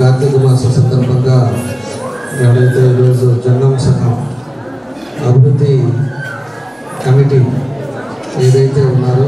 కార్తీక మాసం సందర్భంగా ఎవరైతే ఈరోజు జంగం సంఘం అభివృద్ధి కమిటీ ఏదైతే ఉన్నారో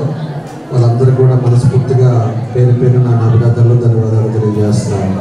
వాళ్ళందరూ కూడా మనస్ఫూర్తిగా పేరు పేరు నా అభినందనలు ధన్యవాదాలు తెలియజేస్తున్నాను.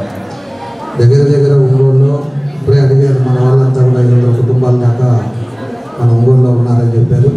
దగ్గర దగ్గర ఒంగోలులో ఇప్పుడే అడిగారు మన వాళ్ళంతా కూడా ఐదు వందల కుటుంబాల దాకా మన ఒంగోలులో ఉన్నారని చెప్పారు.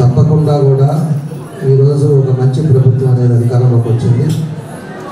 తప్పకుండా కూడా ఈరోజు ఒక మంచి ప్రభుత్వం అనేది అధికారంలోకి వచ్చింది.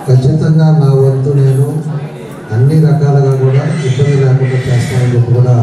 ఖచ్చితంగా నా వంతు నేను అన్ని రకాలుగా కూడా ఇబ్బంది లేకుండా చేస్తానని చెప్పి కూడా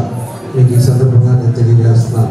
మీకు ఈ సందర్భంగా నేను తెలియజేస్తున్నాను.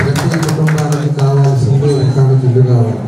ప్రతి కుటుంబానికి కావాల్సింది ఎకరానికి ఇల్లు కావాలి.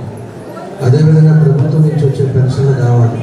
అదేవిధంగా ప్రభుత్వం నుంచి వచ్చే పెన్షన్లు కావాలి.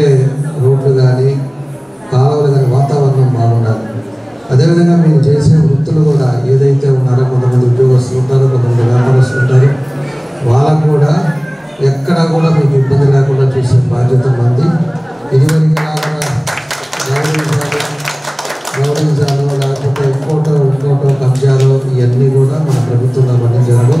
ఇవన్నీ కూడా మన ప్రభుత్వంలో పండించడం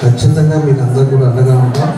ఖచ్చితంగా మీకు అందరూ కూడా అండగా ఉంటాం.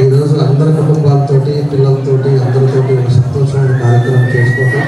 ఈరోజు అందరి కుటుంబాలతోటి పిల్లలతోటి అందరితోటి ఒక సంతోషమైన కార్యక్రమం చేసుకోవటం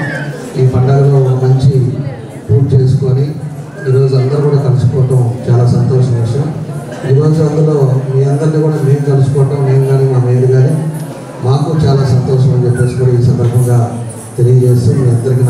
ఈ పండుగలో ఒక మంచి పూర్తి చేసుకొని ఈరోజు అందరూ కూడా కలుసుకోవటం చాలా సంతోషం విషయం. ఈరోజు అందులో మీ అందరినీ కూడా మేము కలుసుకోవటం మేము కానీ మా మేలు కానీ మాకు చాలా సంతోషం అని చెప్పేసి కూడా ఈ సందర్భంగా తెలియజేస్తూ మీ అందరికీ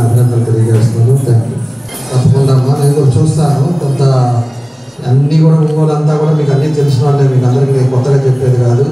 అన్నీ కూడా ఒంగోలు అంతా కూడా మీకు అన్నీ తెలిసిన వాళ్ళే మీకు అందరికీ నేను కొత్తగా చెప్పేది కాదు.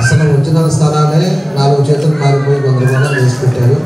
అసలు వచ్చిన స్థలాలే నాలుగు చేతులు మారిపోయి కొంతమంది చేసి పెట్టారు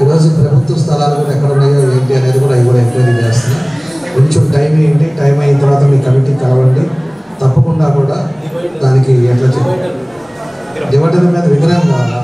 ఈరోజు ప్రభుత్వ స్థలాలు కూడా ఎక్కడ ఉన్నాయో ఏంటి అనేది కూడా అవి కూడా ఎంక్వైరీ చేస్తున్నాం. కొంచెం టైం ఏంటి? టైం అయిన తర్వాత మీ కమిటీ కలవండి. తప్పకుండా కూడా దానికి ఎట్లా చెప్పండి డివైడర్ మీద విగ్రహం కావాలా?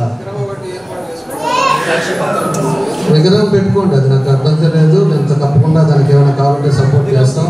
విగ్రహం పెట్టుకోండి అది నాకు అర్థం లేదు నేను తప్పకుండా దానికి ఏమైనా కావాలంటే సపోర్ట్ చేస్తాం.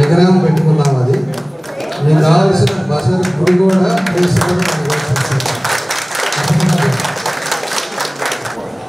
విగ్రహం పెట్టుకున్నాం అది. మీకు కావాల్సిన బసర్ గుడి కూడా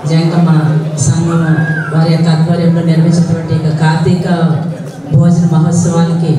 జంకమ్మ సంఘం వారి యొక్క ఆధ్వర్యంలో నిర్మించినటువంటి కార్తీక భోజన మహోత్సవానికి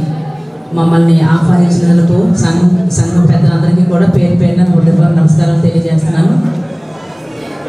మమ్మల్ని ఆహ్వానించినందుకు సంఘం సంఘం పెద్దలందరికీ కూడా పేరు పేరున హృదయపూర్వక నమస్కారం తెలియజేస్తున్నాను.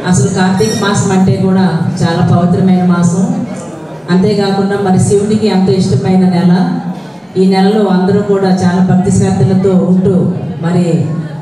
అసలు కార్తీక మాసం అంటే కూడా చాలా పవిత్రమైన మాసం. అంతేకాకుండా మరి శివునికి ఎంతో ఇష్టమైన నెల? ఈ నెలలో అందరూ కూడా చాలా భక్తి శ్రద్ధలతో ఉంటూ మరి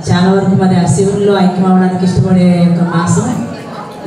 చాలా వరకు మరి ఆ శివుల్లో ఐక్యం అవడానికి ఇష్టపడే యొక్క మాసం.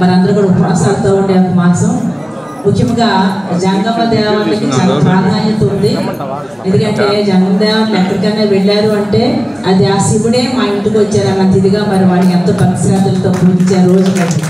మరి అందరూ కూడా ఉపవాసాలతో ఉండే ఒక మాసం. ముఖ్యంగా జంగమ్మ దేవాలయకి చాలా ప్రాధాన్యత ఉంది. ఎందుకంటే జంగమ్మ దేవాలయం ఎక్కడికైనా వెళ్ళారు అంటే అది ఆ శివుడే మా ఇంటికి వచ్చారన్న తిదిగా మరి వాడిని ఎంతో భక్తి శ్రద్ధలతో పూజించారు రోజు మరి.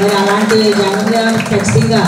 మరి అలాంటి జంగమ్మ దేవాలయం ఖచ్చితంగా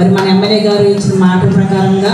మరి మన ఎమ్మెల్యే గారు ఇచ్చిన మాట ప్రకారంగా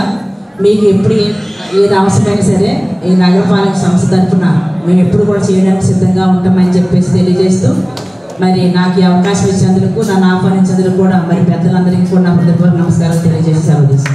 మీకు ఎప్పుడు ఏ- ఏది అవసరమైనా సరే ఈ నగరపాలక సంస్థ తరఫున మేము ఎప్పుడు కూడా చేయడానికి సిద్ధంగా ఉంటామని చెప్పేసి తెలియజేస్తూ మరి నాకు ఈ అవకాశం ఇచ్చేందుకు నన్ను ఆహ్వానించేందుకు కూడా మరి పెద్దలందరికీ కూడా నా హృదయపూర్వక నమస్కారాలు తెలియజేసి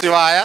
శివాయ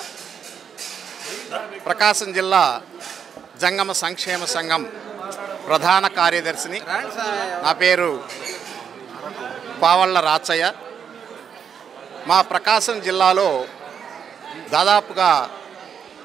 ప్రకాశం జిల్లా జంగమ సంక్షేమ సంఘం ప్రధాన కార్యదర్శిని. నా పేరు పావళ్ళ రాచయ్య. మా ప్రకాశం జిల్లాలో దాదాపుగా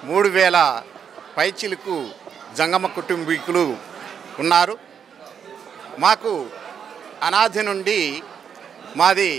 మూడు వేల పైచిలకు జంగమ కుటుంబీకులు ఉన్నారు. మాకు అనాది నుండి మాది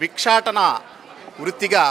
భిక్షాటన వృత్తిగా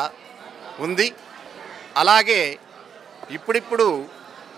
ఉంది. అలాగే ఇప్పుడిప్పుడు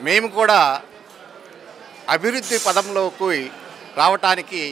మేము కూడా అభివృద్ధి పదంలోకి రావటానికి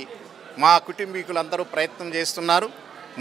మా కుటుంబీకులందరూ ప్రయత్నం చేస్తున్నారు.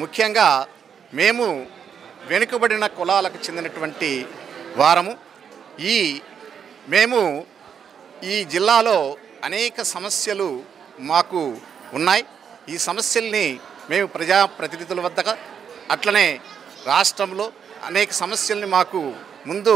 ముఖ్యంగా మేము వెనుకబడిన కులాలకు చెందినటువంటి వారము. ఈ మేము ఈ జిల్లాలో అనేక సమస్యలు మాకు ఉన్నాయి. ఈ సమస్యల్ని మేము ప్రజాప్రతినిధుల వద్దగా అట్లనే రాష్ట్రంలో అనేక సమస్యల్ని మాకు ముందు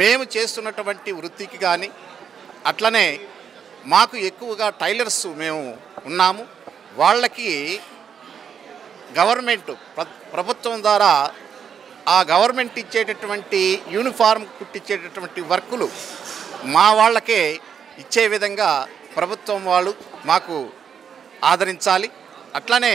మేము చేస్తున్నటువంటి వృత్తికి కానీ అట్లనే మాకు ఎక్కువగా టైలర్స్ మేము ఉన్నాము. వాళ్ళకి గవర్నమెంట్ ప్రభుత్వం ద్వారా ఆ గవర్నమెంట్ ఇచ్చేటటువంటి యూనిఫామ్ కుట్టించేటటువంటి వర్కులు మా వాళ్ళకే ఇచ్చే విధంగా ప్రభుత్వం వాళ్ళు మాకు ఆదరించాలి. అట్లనే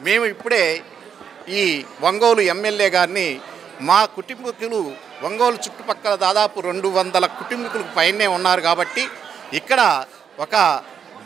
మేము ఇప్పుడే ఈ ఒంగోలు ఎమ్మెల్యే గారిని మా కుటుంబకులు ఒంగోలు చుట్టుపక్కల దాదాపు రెండు వందల కుటుంబీకులకు పైనే ఉన్నారు కాబట్టి ఇక్కడ ఒక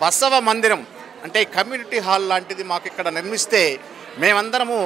బసవ మందిరం అంటే కమ్యూనిటీ హాల్ లాంటిది మాకు ఇక్కడ నిర్మిస్తే మేమందరము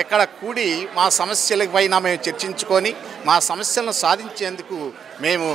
ఇక్కడ కూడి మా సమస్యల పైన మేము చర్చించుకొని మా సమస్యలను సాధించేందుకు మేము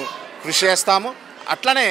కృషి చేస్తాము. అట్లనే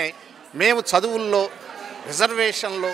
మేము చదువుల్లో రిజర్వేషన్లో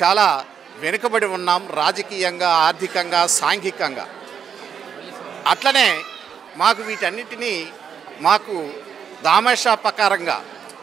చాలా వెనుకబడి ఉన్నాం రాజకీయంగా ఆర్థికంగా సాంఘికంగా. అట్లనే మాకు వీటన్నిటినీ మాకు దామేషా ప్రకారంగా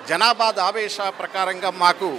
జనాభా దామేషా ప్రకారంగా మాకు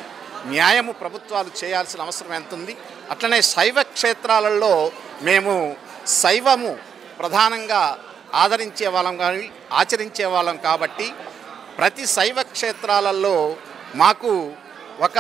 న్యాయము ప్రభుత్వాలు చేయాల్సిన అవసరం ఎంత ఉంది అట్లనే శైవ క్షేత్రాలలో మేము శైవము ప్రధానంగా ఆదరించే వాళ్ళం కానీ ఆచరించే వాళ్ళం కాబట్టి ప్రతి శైవ క్షేత్రాలలో మాకు ఒక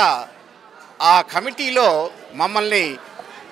ఆ కమిటీలో మమ్మల్ని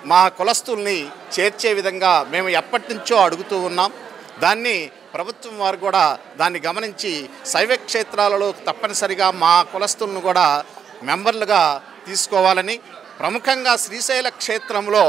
మా కులస్తుల్ని చేర్చే విధంగా మేము ఎప్పటి నుంచో అడుగుతూ ఉన్నాం. దాన్ని ప్రభుత్వం వారు కూడా దాన్ని గమనించి శైవ క్షేత్రాలలో తప్పనిసరిగా మా కులస్తులను కూడా మెంబర్లుగా తీసుకోవాలని ప్రముఖంగా శ్రీశైల క్షేత్రంలో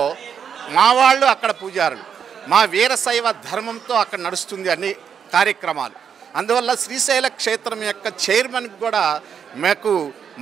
మా వాళ్ళు అక్కడ పూజారులు. మా వీరశైవ ధర్మంతో అక్కడ నడుస్తుంది అన్ని కార్యక్రమాలు. అందువల్ల శ్రీశైల క్షేత్రం యొక్క చైర్మన్కి కూడా మాకు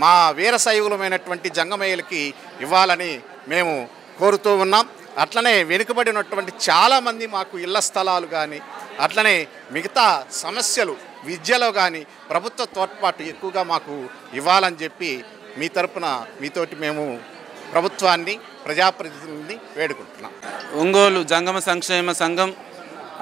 మా వీరశైవులమైనటువంటి జంగమయ్యలకి ఇవ్వాలని మేము కోరుతూ ఉన్నాం. అట్లనే వెనుకబడినటువంటి చాలామంది మాకు ఇళ్ళ స్థలాలు కానీ అట్లనే మిగతా సమస్యలు విద్యలో కానీ ప్రభుత్వ తోడ్పాటు ఎక్కువగా మాకు ఇవ్వాలని చెప్పి మీ తరపున మీతోటి మేము ప్రభుత్వాన్ని ప్రజాప్రతినిధిని వేడుకుంటున్నాం. ఒంగోలు జంగమ సంక్షేమ సంఘం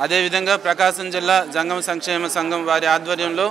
అదేవిధంగా ప్రకాశం జిల్లా జంగమ సంక్షేమ సంఘం వారి ఆధ్వర్యంలో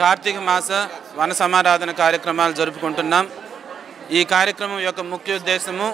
కార్తీక మాస వన సమారాధన కార్యక్రమాలు జరుపుకుంటున్నాం. ఈ కార్యక్రమం యొక్క ముఖ్య ఉద్దేశము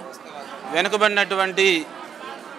వెనుకబడినటువంటి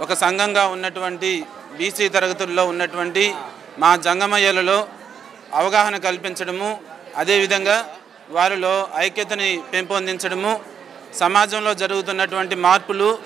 ఒక సంఘంగా ఉన్నటువంటి బీసీ తరగతుల్లో ఉన్నటువంటి మా జంగమయ్యలలో అవగాహన కల్పించడము అదేవిధంగా వారిలో ఐక్యతని పెంపొందించడము సమాజంలో జరుగుతున్నటువంటి మార్పులు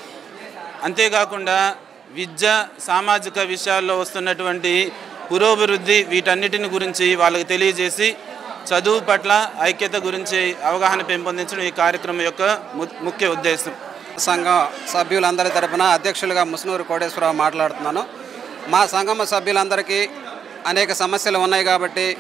అంతేకాకుండా విద్య సామాజిక విషయాల్లో వస్తున్నటువంటి పురోభివృద్ధి వీటన్నిటిని గురించి వాళ్ళకి తెలియజేసి చదువు పట్ల ఐక్యత గురించి అవగాహన పెంపొందించడం ఈ కార్యక్రమం యొక్క ము- ముఖ్య ఉద్దేశం. సంఘం సభ్యులందరి తరఫున అధ్యక్షులుగా ముసునూరు కోటేశ్వరరావు మాట్లాడుతున్నాను. మా సంఘం సభ్యులందరికీ అనేక సమస్యలు ఉన్నాయి కాబట్టి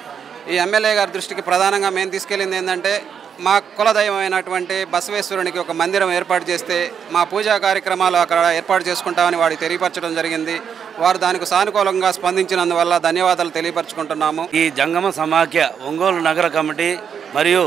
ఈ ఎమ్మెల్యే గారి దృష్టికి ప్రధానంగా మేము తీసుకెళ్ళింది ఏంటంటే మా కులదైవమైనటువంటి బసవేశ్వరునికి ఒక మందిరం ఏర్పాటు చేస్తే మా పూజా కార్యక్రమాలు అక్కడ ఏర్పాటు చేసుకుంటామని వాడికి తెలియపరచడం జరిగింది. వారు దానికి సానుకూలంగా స్పందించినందువల్ల ధన్యవాదాలు తెలియపరచుకుంటున్నాము. ఈ జంగమ సమాఖ్య ఒంగోలు నగర కమిటీ మరియు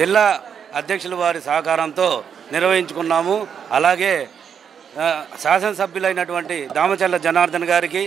జిల్లా అధ్యక్షుల వారి సహకారంతో నిర్వహించుకున్నాము. అలాగే శాసనసభ్యులైనటువంటి దామచల్ల జనార్దన్ గారికి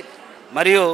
మరియు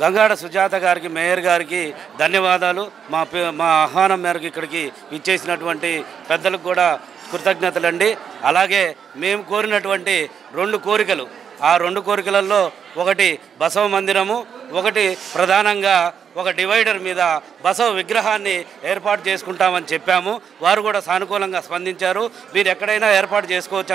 గంగాడ సుజాత గారికి మేయర్ గారికి ధన్యవాదాలు. మా మా ఆహ్వానం మేరకు ఇక్కడికి ఇచ్చేసినటువంటి పెద్దలకు కూడా కృతజ్ఞతలండి. అలాగే మేము కోరినటువంటి రెండు కోరికలు. ఆ రెండు కోరికలలో ఒకటి బసవ మందిరము ఒకటి ప్రధానంగా ఒక డివైడర్ మీద బసవ విగ్రహాన్ని ఏర్పాటు చేసుకుంటామని చెప్పాము. వారు కూడా సానుకూలంగా స్పందించారు. మీరు ఎక్కడైనా ఏర్పాటు చేసుకోవచ్చు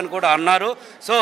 అని కూడా అన్నారు. సో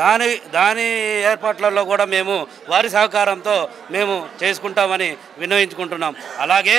దాని దాని ఏర్పాట్లలో కూడా మేము వారి సహకారంతో మేము చేసుకుంటామని వినియోగించుకుంటున్నాం అలాగే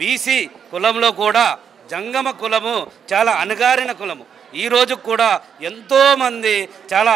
బీసీ కులంలో కూడా జంగమ కులము చాలా అణగారిన కులము. ఈ రోజు కూడా ఎంతోమంది చాలా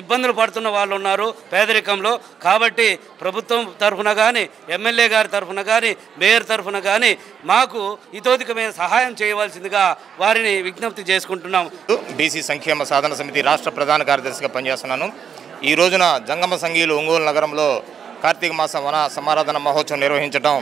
ఇబ్బందులు పడుతున్న వాళ్ళు ఉన్నారు పేదరికంలో. కాబట్టి ప్రభుత్వం తరఫున కానీ ఎమ్మెల్యే గారి తరఫున కానీ మేయర్ తరఫున కానీ మాకు ఇతోధికమైన సహాయం చేయవలసిందిగా వారిని విజ్ఞప్తి చేసుకుంటున్నాం. బీసీ సంక్షేమ సాధన సమితి రాష్ట్ర ప్రధాన కార్యదర్శిగా పనిచేస్తున్నాను. ఈ రోజున జంగమ సంఘీయులు ఒంగోలు నగరంలో కార్తీక మాస వన సమారాధన మహోత్సవం నిర్వహించడం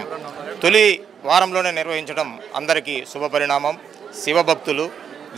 తొలి వారంలోనే నిర్వహించడం అందరికీ శుభపరిణామం. శివభక్తులు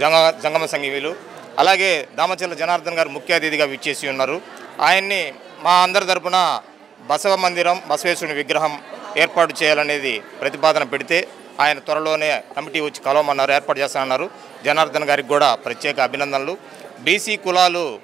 జంగ జంగమ సంఘీయులు. అలాగే దామచర్ల జనార్దన్ గారు ముఖ్య అతిథిగా విచ్చేసి ఉన్నారు. ఆయన్ని మా అందరి తరపున బసవ మందిరం బసవేశ్వరుని విగ్రహం ఏర్పాటు చేయాలనేది ప్రతిపాదన పెడితే ఆయన త్వరలోనే కమిటీ వచ్చి కలవమన్నారు ఏర్పాటు చేస్తానన్నారు. జనార్దన్ గారికి కూడా ప్రత్యేక అభినందనలు. బీసీ కులాలు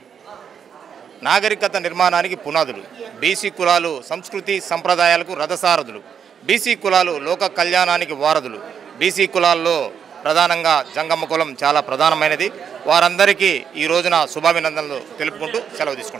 నాగరికత నిర్మాణానికి పునాదులు. బీసీ కులాలు సంస్కృతి సంప్రదాయాలకు రథసారథులు. బీసీ కులాలు లోక కళ్యాణానికి వారధులు. బీసీ కులాల్లో ప్రధానంగా జంగమ్మ కులం చాలా ప్రధానమైనది. వారందరికీ ఈ రోజున శుభాభినందనలు తెలుపుకుంటూ సెలవు తీసుకుంటాం